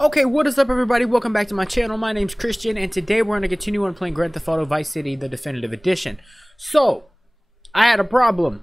Okay, what is up everybody? Welcome back to my channel. My name's Christian and today we're going to continue on playing Grand Theft Auto Vice City, the Definitive Edition. So, I had a problem.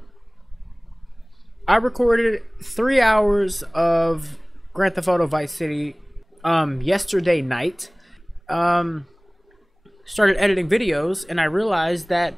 I recorded three hours of Grand Theft Auto Vice City um, yesterday night. Um, started editing videos and I realized that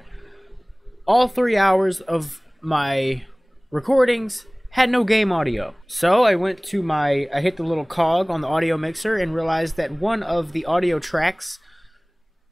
all three hours of my recordings had no game audio. So I went to my, I hit the little cog on the audio mixer and realized that one of the audio tracks,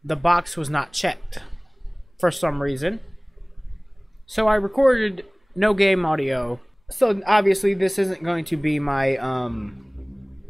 the box was not checked for some reason. So I recorded no game audio. So obviously this isn't going to be my, um,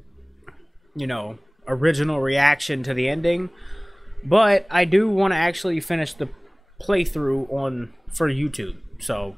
you know, original reaction to the ending. But I do want to actually finish the playthrough on for YouTube. So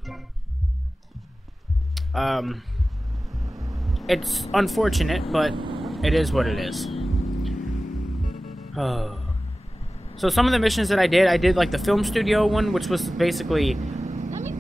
um, it's unfortunate, but it is what it is. Oh. So some of the missions that I did, I did like the film studio one, which was basically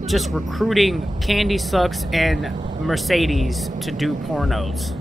just recruiting Candy Suxxx and Mercedes to do pornos.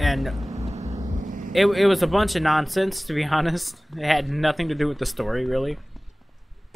And it, it was a bunch of nonsense, to be honest. It had nothing to do with the story, really.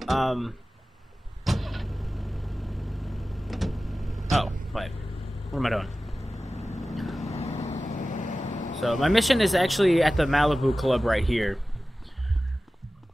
Um. Oh, wait. What am I doing? So, my mission is actually at the Malibu Club right here.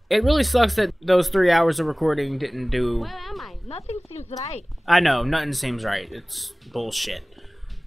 It really sucks that those three hours of recording didn't do... Where am I? Nothing seems right. I know, nothing seems right. It's bullshit.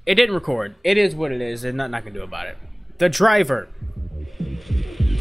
It didn't record. It is what it is, and nothing I can do about it. The driver.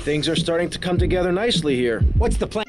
Things are starting to come together nicely here. What's the plan?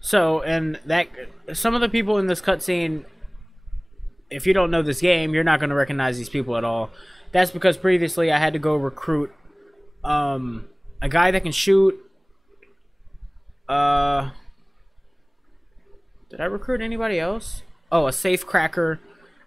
So, and that... Some of the people in this cutscene if you don't know this game, you're not going to recognize these people at all. That's because previously I had to go recruit um, a guy that can shoot. Uh, did I recruit anybody else? Oh, a safe cracker.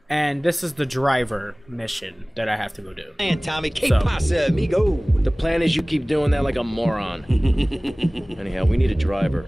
And this is the driver mission that I have to go do. And Tommy, que so. pasa, amigo? The plan is you keep doing that like a moron. Anyhow, we need a driver.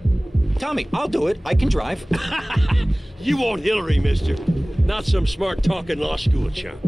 Tommy, I'll do it. I can drive. you want Hilary, mister. Not some smart talking law school chump.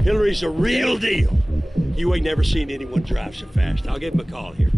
Hilary's a real deal. You ain't never seen anyone drive so fast. I'll give him a call here.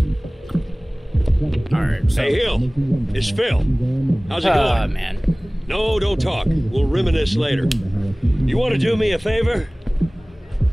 All right. So. Hey, Hill. It's Phil. How's it uh, going? man. No, don't talk. We'll reminisce later. You want to do me a favor?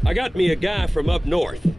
I got me a guy from up north.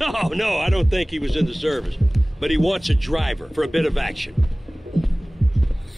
Oh, no, I don't think he was in the service. But he wants a driver for a bit of action.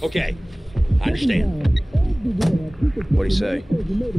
Okay, I understand. What'd he say?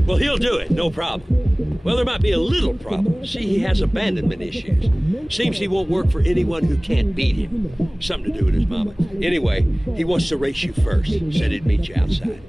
Well, he'll do it, no problem. Well, there might be a little problem. See, he has abandonment issues. Seems he won't work for anyone who can't beat him. Something to do with his mama. Anyway, he wants to race you first. Said he'd meet you outside.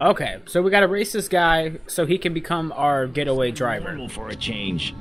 Okay, so we gotta race this guy so he can become our getaway driver. For a change.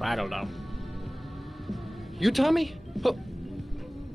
I don't know. You Tommy?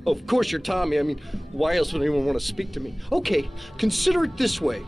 Of course you're Tommy. I mean, why else would anyone want to speak to me? Okay, consider it this way.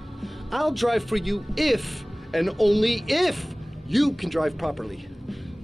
I'll drive for you if, and only if, you can drive properly.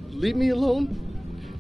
Leave me alone,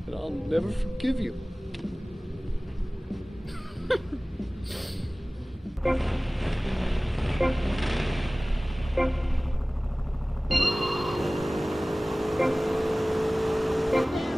and I'll never forgive you.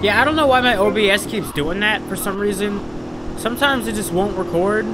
Yeah, I don't know why my OBS keeps doing that for some reason. Sometimes it just won't record.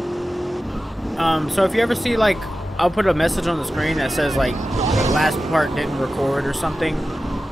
Um, so if you ever see, like, I'll put a message on the screen that says, like, the last part didn't record or something.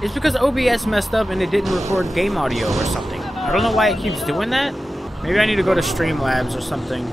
It's because OBS messed up and it didn't record game audio or something. I don't know why it keeps doing that. Maybe I need to go to Streamlabs or something.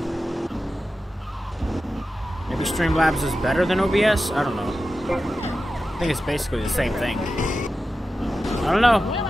Maybe Streamlabs is better than OBS? I don't know. I think it's basically the same thing. I don't know.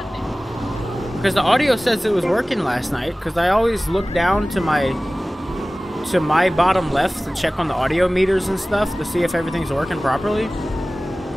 Because the audio says it was working last night, because I always look down to my to my bottom left to check on the audio meters and stuff to see if everything's working properly.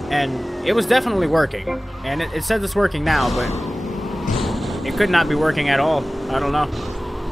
And it was definitely working. And it, it says it's working now, but it could not be working at all. I don't know.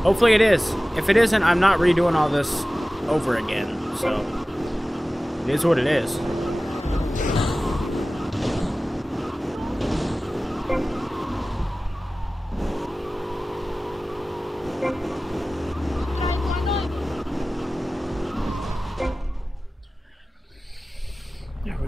Hopefully it is. If it isn't, I'm not redoing all this over again, so... It is what it is.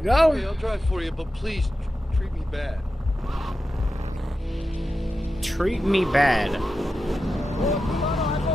We Okay. I'll drive for you, but please treat me bad. Treat me bad.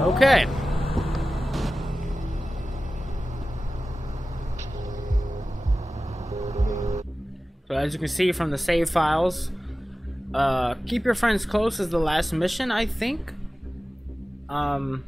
Okay. So as you can see from the save files, uh, keep your friends close is the last mission, I think. Um.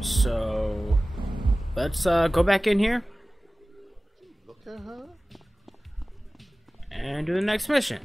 So let's uh, go back in here Look at her. and do the next mission.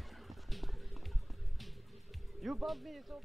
You bumped me, it's okay.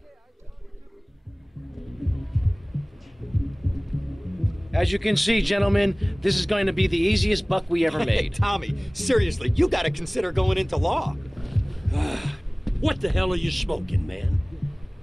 As you can see, gentlemen, this is going to be the easiest buck we ever made. Tommy, seriously, you gotta consider going into law. What the hell are you smoking, man?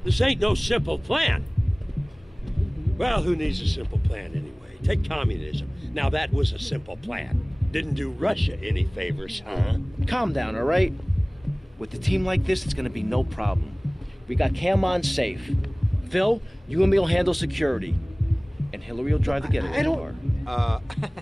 This ain't no simple plan. Well, who needs a simple plan anyway? Take communism. Now that was a simple plan. Didn't do Russia any favors, huh? Calm down, all right? With a team like this, it's going to be no problem. We got Cam on safe. Phil, you and me will handle security. And Hilary will drive the getaway I don't- car. Uh,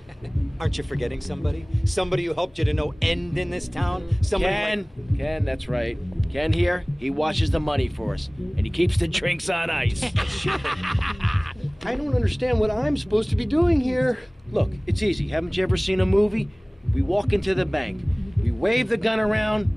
aren't you forgetting somebody? Somebody who helped you to no end in this town? Somebody Ken, Ken, that's right. Ken here, he washes the money for us. And he keeps the drinks on ice. I don't understand what I'm supposed to be doing here. Look, it's easy. Haven't you ever seen a movie? We walk into the bank, we wave the gun around,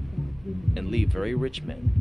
and leave very rich men.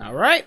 All right.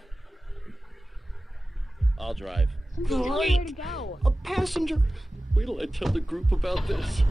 I'll drive. Where to go? A passenger. Wait till I tell the group about this.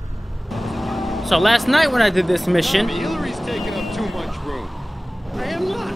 So last night when I did this mission, Hilary's taking up too much room. I am not.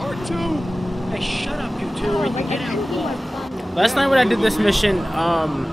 R2. Hey, shut up, you two. We can get out. last night when I did this mission, um,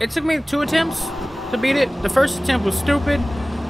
it took me two attempts to beat it. The first attempt was stupid.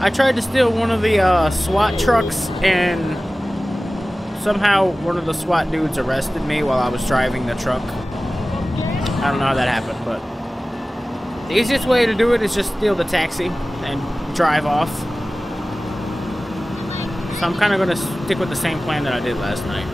I tried to steal one of the uh, SWAT trucks, and somehow one of the SWAT dudes arrested me while I was driving the truck. I don't know how that happened, but the easiest way to do it is just steal the taxi and drive off. So I'm kind of gonna stick with the same plan that I did last night.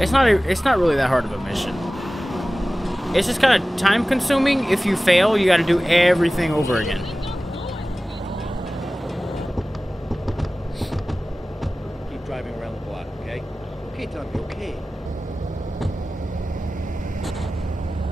It's not a, it's not really that hard of a mission. It's just kind of time consuming. If you fail, you got to do everything over again. Keep driving around the block, okay? Okay, Tommy, okay.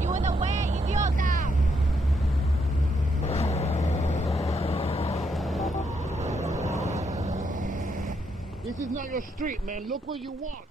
You in the way, idiota! This is not your street, man. Look where you walk.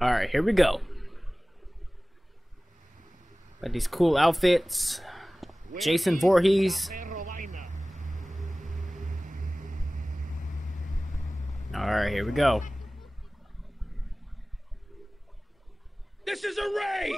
All right, here we go. Got these cool outfits. Jason Voorhees. All right, here we go. This is a raid!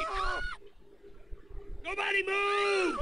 Nobody move!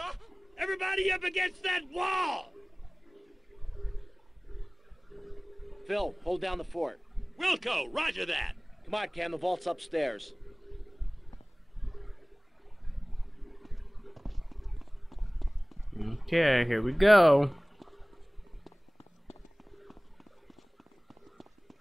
Everybody up against that wall! Phil, hold down the fort. Wilco, roger that. Come on, Cam, the vault's upstairs. Okay, here we go.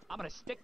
I'm gonna stick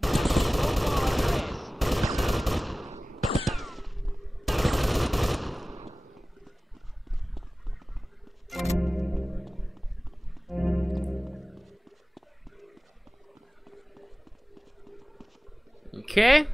Okay.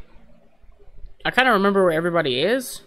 I kind of remember where everybody is.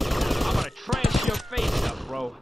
I'm gonna trash your face up, bro.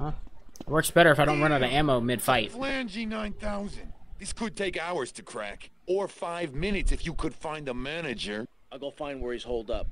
It works better if I don't run out of ammo mid-fight. Flangy 9000. This could take hours to crack. Or five minutes if you could find a manager. I'll go find where he's holed up.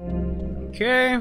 Okay.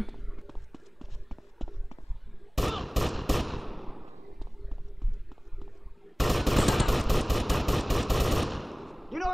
You know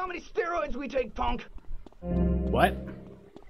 how we take, punk? What?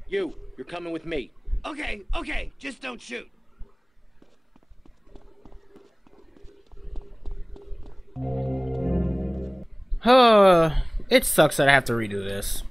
You, you're coming with me. Okay, okay, just don't shoot. Uh, it sucks that I have to redo this.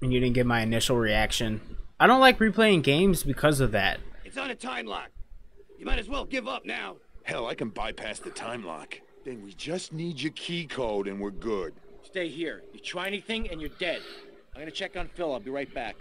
And you didn't get my initial reaction. I don't like replaying games because of that. It's on a time lock. You might as well give up now. Hell, I can bypass the time lock. Then we just need your key code and we're good. Stay here. You try anything and you're dead. I'm gonna check on Phil. I'll be right back.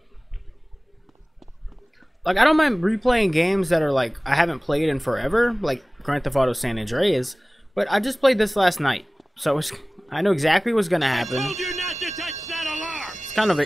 Like, I don't mind replaying games that are like I haven't played in forever, like Grand Theft Auto San Andreas. But I just played this last night, so it's, I know exactly what's gonna happen. Told you not to touch that alarm. It's kind of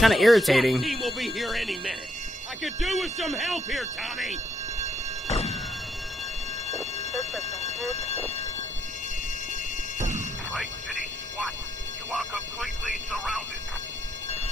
kind of irritating. SWAT team will be here any minute. I could do with some help here, Tommy.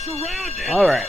Surrounded. All right.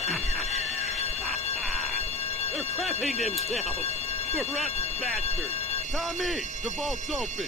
They're crapping themselves. Corrupt bastards. Tommy, the vault's open.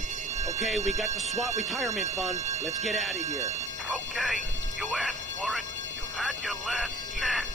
Okay, we got the SWAT retirement fund. Let's get out of here. Okay, you asked for it. You've had your last chance.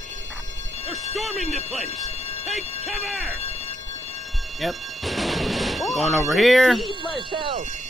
They're storming the place. Take cover. Yep. Going over here. Can't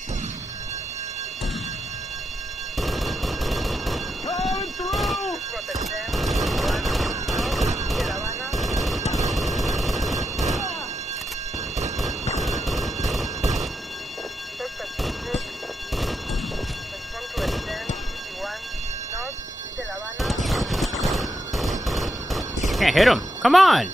hit him. Come on.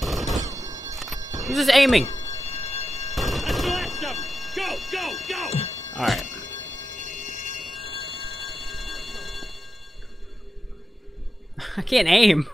Who's just aiming? That's the last of them. Go, go, go. All right. I can't aim.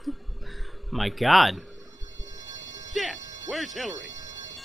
My God. Shit. Where's Hilary?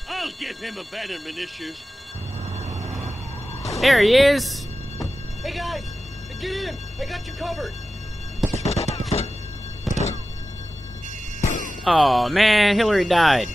I'll give him abandonment issues. There he is. Hey guys, get in. I got you covered. Oh man, Hilary died.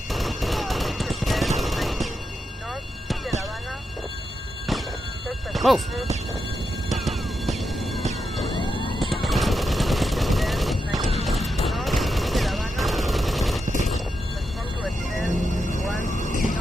Oh.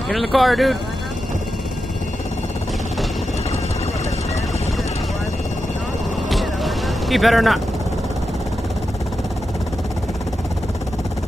Get in the car, dude. He better not.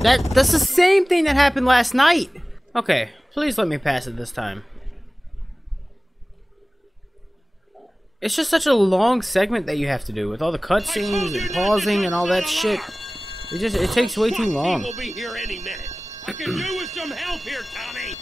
That that's the same thing that happened last night. Okay, please let me pass it this time. It's just such a long segment that you have to do with all the cutscenes and pausing and all that shit. It just it takes way too long. Will be here any minute. I could do with some help here, Tommy.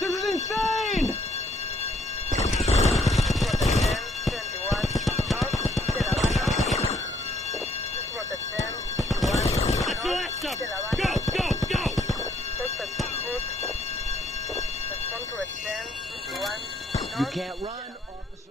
This is insane! Can't run, officer.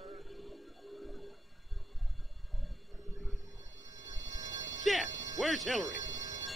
Shit. Where's Hilary?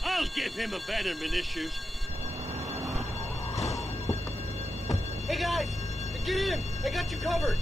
I'll give him abandonment issues. Hey guys, get in. I got you covered.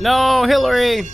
No, Hilary.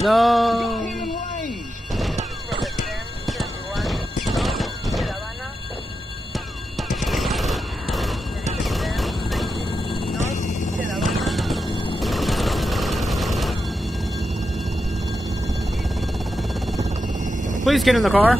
No. Please get in the car.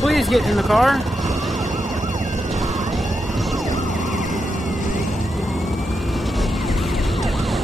Please get in the car.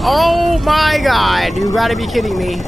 Oh my god, you gotta be kidding me.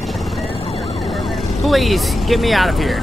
Please, get me out of here.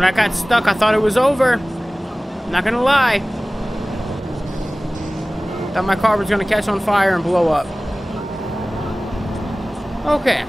When I got stuck, I thought it was over. Not gonna lie. Thought my car was gonna catch on fire and blow up. Okay.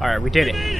Alright, we did it.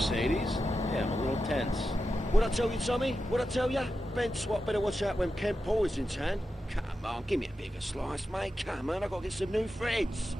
Mercedes. Yeah, I'm a little tense. What I tell you, Tommy? What I tell you? Ben Swat better watch out when Ken Paul is in town. Come on, give me a bigger slice, mate. Come on, i got to get some new friends.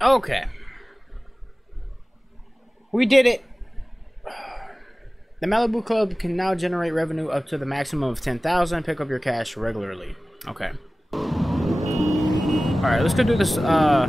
Okay. We did it. The Malibu Club can now generate revenue up to the maximum of 10,000. Pick up your cash regularly. Okay. Alright, let's go do this uh,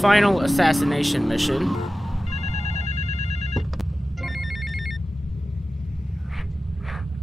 final assassination mission.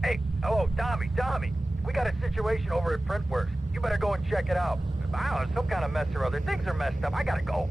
Hey, hello, Tommy, Tommy. We got a situation over at Printworks. You better go and check it out. I don't know, some kind of mess or other. Things are messed up. I gotta go.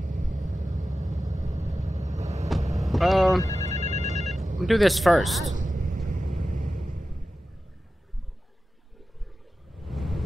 Um, we'll do this first.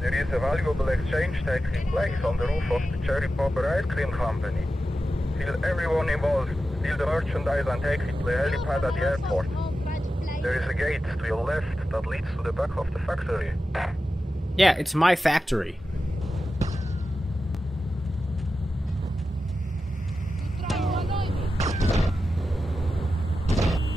There is a valuable exchange taking place on the roof of the Cherry Popper Ice Cream Company. Seal everyone involved. Steal the merchandise and take it to the helipad at the airport. There is a gate to your left that leads to the back of the factory. Yeah, it's my factory.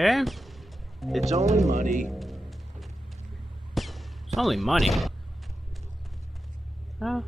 Okay. It's only money. It's only money. Oh.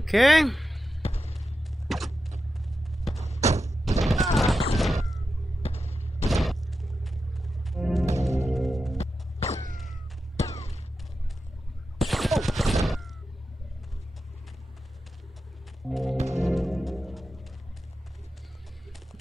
Okay.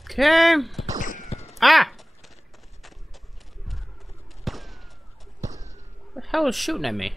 Okay. Ah! What the hell is shooting at me?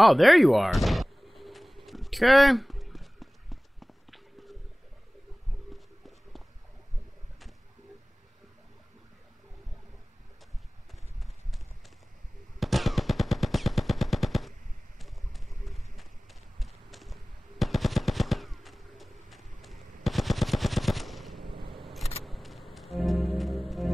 Oh, there you are. Okay.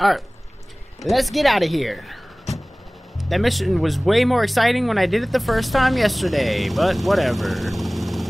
Alright. Let's get out of here. That mission was way more exciting when I did it the first time yesterday, but whatever.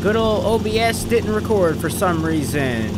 Good old OBS didn't record for some reason.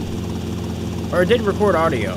Or it didn't record audio.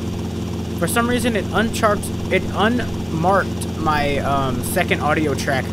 For some reason it uncharted it unmarked my um, second audio track,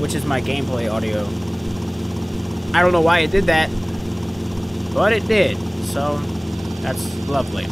which is my gameplay audio. I don't know why it did that, but it did. So that's lovely.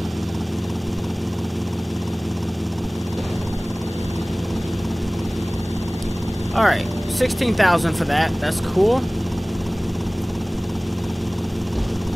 Alright, 16,000 for that. That's cool.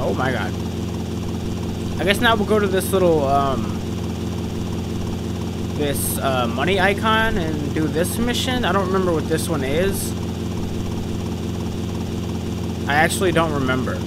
Oh my god. I guess now we'll go to this little, um... This, uh, money icon and do this mission. I don't remember what this one is. I actually don't remember.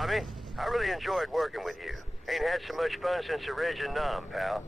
Tommy, I really enjoyed working with you. Ain't had so much fun since the Reg and Nom, pal.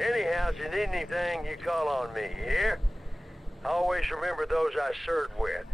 Anyhow, if you need anything, you call on me, you hear? Always remember those I served with,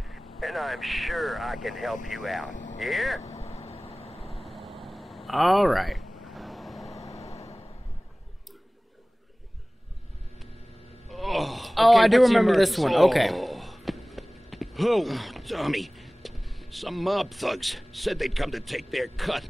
and I'm sure I can help you out. You hear? All right. Oh, Oh, okay, I do remember this emergency? one. Okay. Oh, oh, Tommy. Some mob thugs said they'd come to take their cut.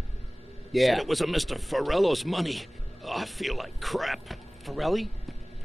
Yeah. Said it was a Mr. Forelli's money. Oh, I feel like crap. Forelli?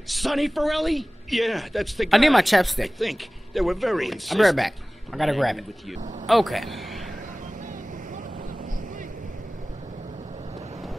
Sonny Forelli? Yeah, that's the guy. I need my I chapstick. think they were very I'll insistent. be right back. I gotta grab it. With you. Okay.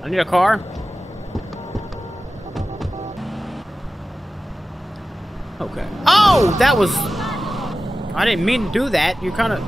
I need a car. Okay. Oh, that was. I didn't mean to do that. You kind of.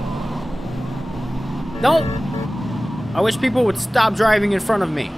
Don't. I wish people would stop driving in front of me.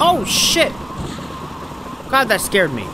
Oh shit! God, that scared me.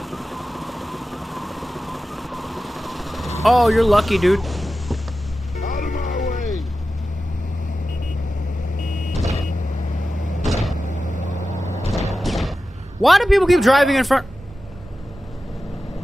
Oh, you're lucky, dude. Out of my way! Why do people keep driving in front?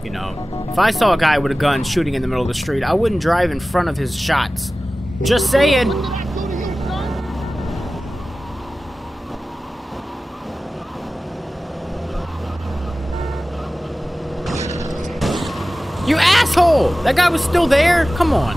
You know, if I saw a guy with a gun shooting in the middle of the street, I wouldn't drive in front of his shots. Just saying. You asshole! That guy was still there? Come on.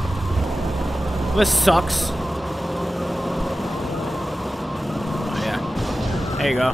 This sucks. Oh, yeah. There you go.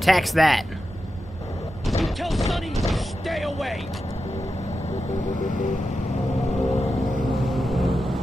Tax that. Tell Sonny to stay away.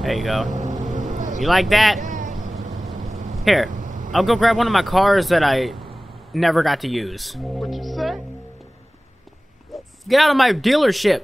There you go. You like that? Here, I'll go grab one of my cars that I never got to use. What you say? Get out of my dealership!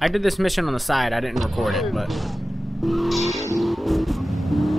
I did this mission on the side. I didn't record it, but...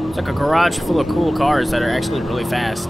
It's like a garage full of cool cars that are actually really fast.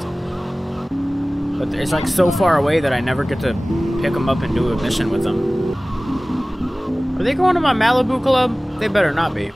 But it's like so far away that I never get to pick them up and do a mission with them. Are they going to my Malibu club? They better not be.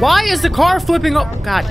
Why is the car flipping up? God.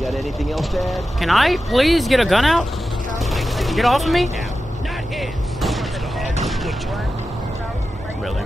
You got anything else to add? Can I please get a gun out? Get off of me? Not his. Really?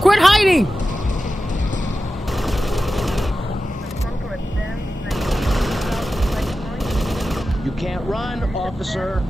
Quit hiding! You can't run, officer.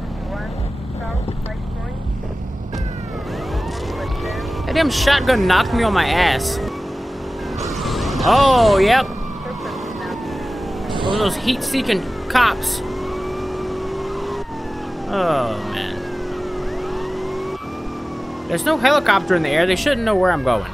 That damn shotgun knocked me on my ass. Oh, yep. Those, those heat-seeking cops. Oh, man. There's no helicopter in the air. They shouldn't know where I'm going.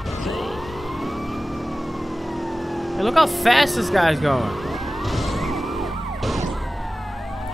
Hey, look how fast this guy's going.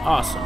Awesome.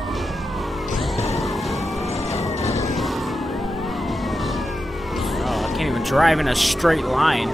Drive in a straight line.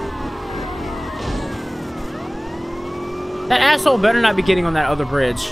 That asshole better not be getting on that other bridge.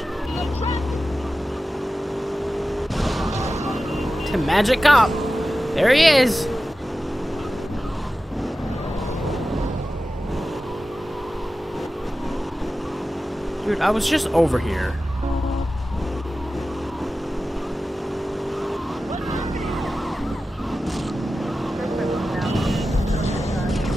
The magic cop. There he is. Dude, I was just over here.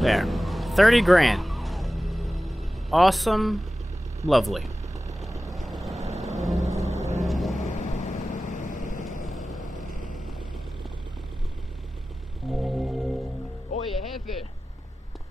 There. 30 grand. Awesome. Lovely.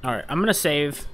Alright, I'm gonna save.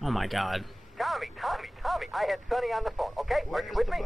Oh my god. Tommy, Tommy, Tommy, I had Sonny on the phone, okay? Are you with me?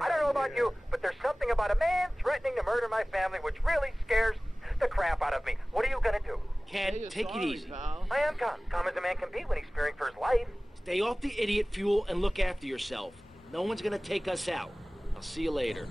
I don't know about you, but there's something about a man threatening to murder my family which really scares the crap out of me. What are you gonna do? Ken, take it easy. I am calm. Calm as a man can be when he's fearing for his life. Stay off the idiot fuel and look after yourself. No one's gonna take us out. I'll see you later.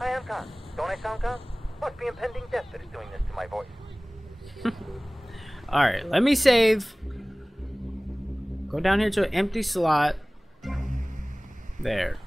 I am calm. Don't I sound calm? Must be impending death that is doing this to my voice. Alright, let me save. Go down here to an empty slot. There.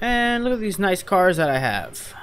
And look at these nice cars that I have.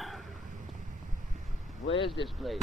Where's this place?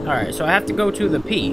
Alright, so I have to go to the P.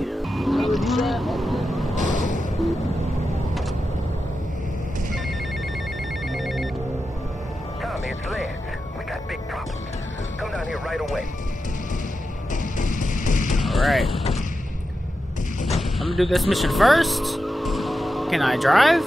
Tommy, it's Lance. We got big problems. Come down here right away. Alright. I'm gonna do this mission first. Can I drive?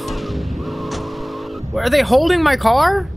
Where are they holding my car?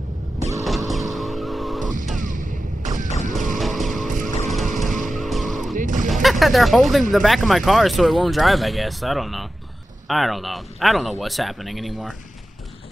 They're holding the back of my car so it won't drive, I guess. I don't know. I don't know. I don't know what's happening anymore.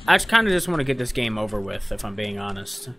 I just kind of just want to get this game over with, if I'm being honest.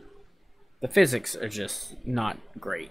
The physics are just not great.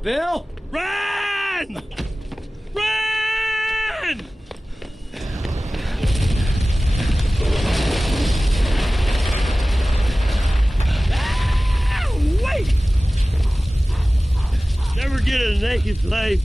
Bill! Run! Run! Ah, wait! Never get a naked flame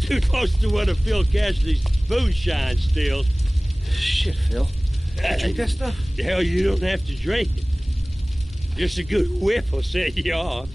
too close to one of Phil Cassidy's moonshine stills. Shit, Phil. You drink that stuff? Hell, you don't have to drink it. Just a good whiff will set you off.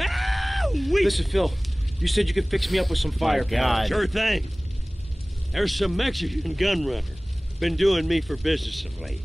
Ah! Listen, Phil. You said you could fix me up with some fire firepower. Sure thing. There's some Mexican gun runner. Been doing me for business of late.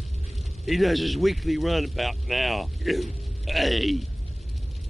He does his weekly run about now. hey.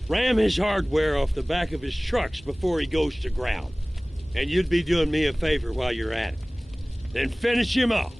Ram his hardware off the back of his trucks before he goes to ground. And you'd be doing me a favor while you're at it. Then finish him off.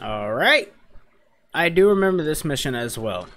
Alright. I do remember this mission as well.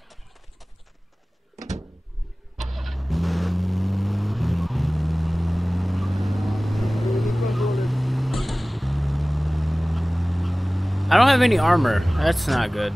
I don't have any armor. That's not good.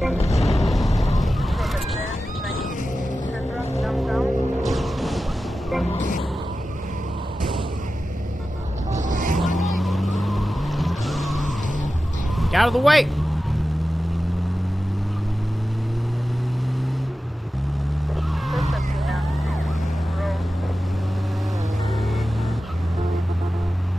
Get out of the way!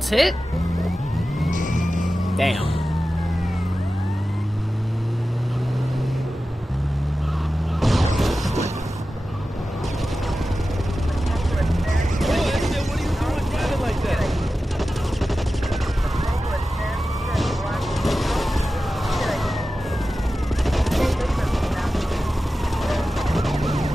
Those hit? Damn.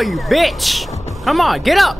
Oh, you bitch! Come on, get up!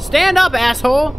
Stand up, asshole!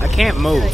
I can't move.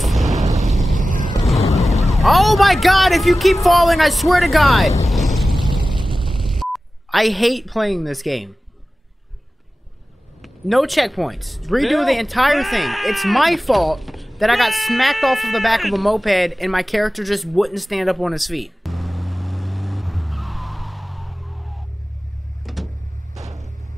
Oh my god, if you keep falling, I swear to god. I hate playing this game. No checkpoints. Redo the entire thing. It's my fault that I got smacked off of the back of a moped and my character just wouldn't stand up on his feet.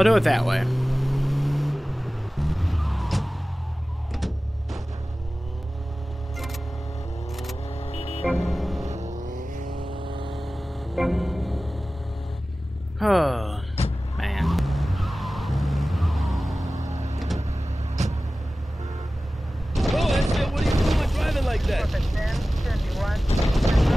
I'll do it that way.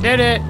Did it.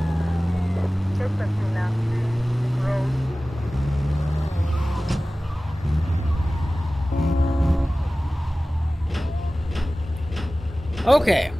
Okay.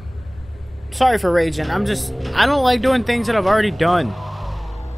Sorry for raging. I'm just... I don't like doing things that I've already done.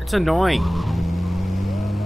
It's annoying.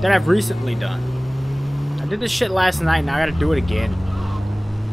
That I've recently done. I did this shit last night and I gotta do it again.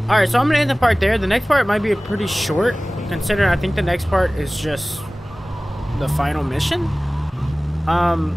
Alright, so I'm gonna end the part there. The next part might be pretty short, considering I think the next part is just the final mission. Um,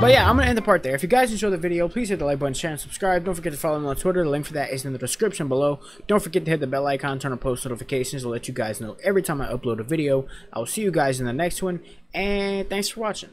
but yeah, I'm gonna end the part there. If you guys enjoyed the video, please hit the like button, share, and subscribe. Don't forget to follow me on Twitter. The link for that is in the description below. Don't forget to hit the bell icon, turn on post notifications to let you guys know every time I upload a video. I will see you guys in the next one, and thanks for watching.